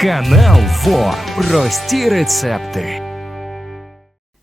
Канал ФО. Прості рецепти.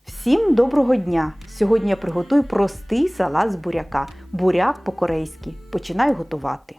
Всім доброго дня! Сьогодні я приготую простий салат з буряка. Буряк по-корейськи. Починаю готувати.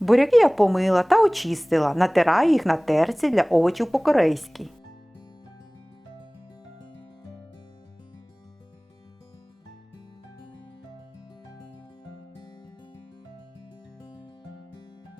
Буряки я помила та очистила. Натираю їх на терці для овочів по-корейськи.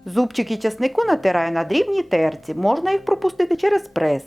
Зубчики часнику натираю на дрібній терці, можна їх пропустити через прес.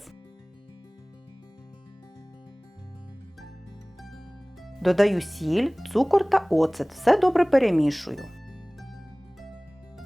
Додаю сіль, цукор та оцет. Все добре перемішую.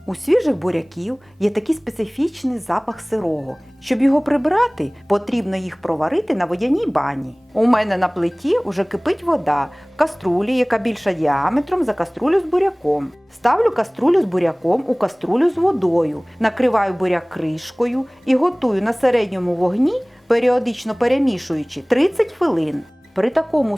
У свіжих буряків є такий специфічний запах сирого. Щоб його прибрати, потрібно їх проварити на водяній бані. У мене на плиті вже кипить вода в каструлі, яка більша діаметром за каструлю з буряком. Ставлю каструлю з буряком у каструлю з водою, накриваю буряк кришкою і готую на середньому вогні, періодично перемішуючи 30 хвилин. При такому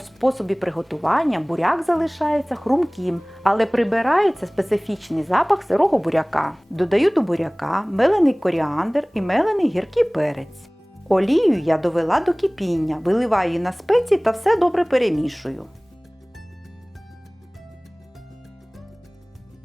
способі приготування буряк залишається хрумким, але прибирається специфічний запах сирого буряка. Додаю до буряка мелений коріандр і мелений гіркий перець. Олію я довела до кипіння, виливаю її на спеції та все добре перемішую.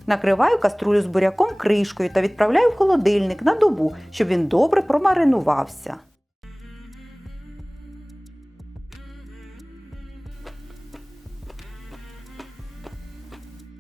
Накриваю каструлю з буряком кришкою та відправляю в холодильник на добу, щоб він добре промаринувався.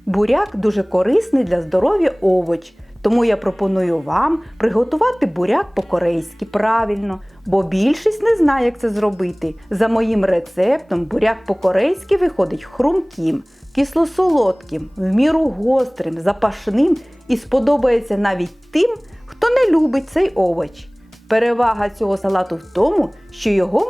Буряк дуже корисний для здоров'я овоч, тому я пропоную вам приготувати буряк по-корейськи правильно, бо більшість не знає, як це зробити. За моїм рецептом буряк по-корейськи виходить хрумким, кисло-солодким, в міру гострим, запашним і сподобається навіть тим, хто не любить цей овоч. Перевага цього салату в тому, що його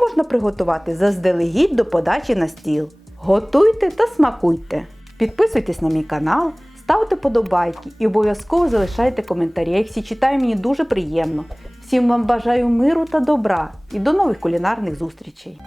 можна приготувати заздалегідь до подачі на стіл. Готуйте та смакуйте! Підписуйтесь на мій канал, ставте подобайки і обов'язково залишайте коментарі. Я їх всі читаю, мені дуже приємно. Всім вам бажаю миру та добра і до нових кулінарних зустрічей!